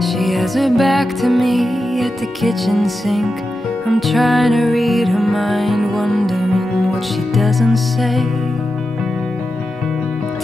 her back to me at the kitchen sink. I'm trying to read her mind, wondering what she doesn't say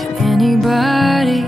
to anybody.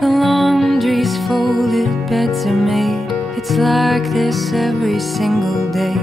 The laundry's folded, beds are made. It's like this every single day.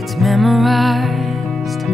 It's memorized,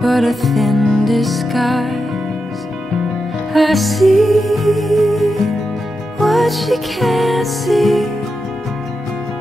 but a thin disguise. I see she can't see.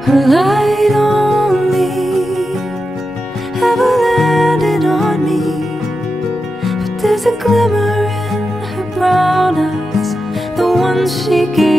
Her light only ever landed on me. But there's a glimmer in her brown eyes, the one she gave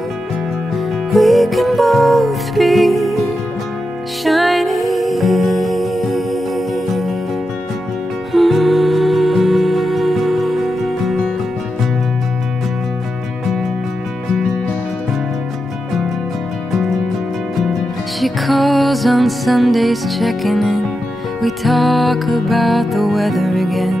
She calls on Sundays checking in. We talk about the weather again.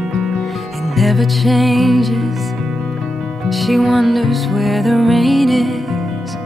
It never changes. She wonders where the rain is.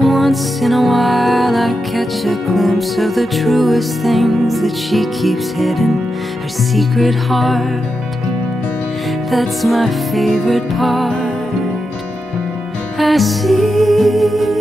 Once in a while, I catch a glimpse of the truest things that she keeps hidden. Her secret heart. That's my favorite part. I see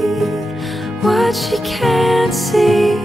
what she can't see.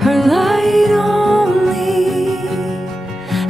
Her light only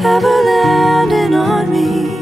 ever landing on me.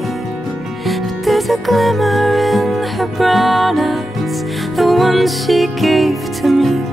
But there's a glimmer in her brown eyes, the one she gave to me.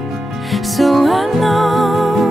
So I know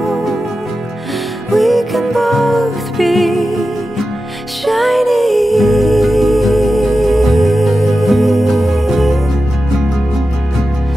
we can both be shiny.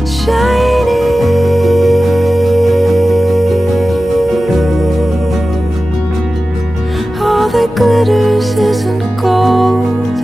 Shiny. Glitters isn't gold,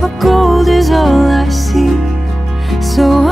but gold is all I see. So